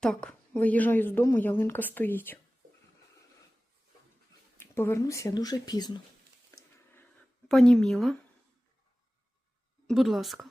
Так, виїжджаю з дому, ялинка стоїть. Повернуся дуже пізно. Пані Міла, будь ласка,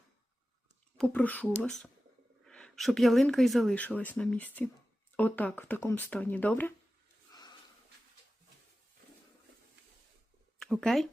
попрошу вас, щоб ялинка і залишилась на місці. Отак, в такому стані, добре? Окей?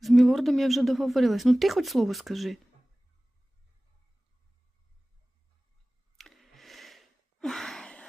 З мілордом я вже договорилась. Ну ти хоч слово скажи.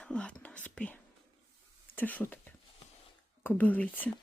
Ладно, спи. Це що таке? Кобилиця.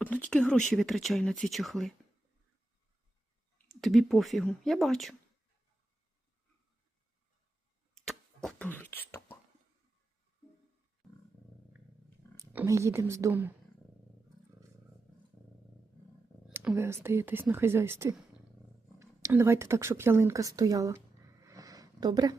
Одно тільки гроші витрачаю на ці чохли. Тобі пофігу, я бачу. Кобилиця така. Ми їдемо з дому. Ви остаєтесь на хазяйстві. Давайте так, щоб ялинка стояла. Добре?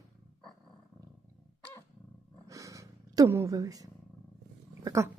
Домовились. Пока.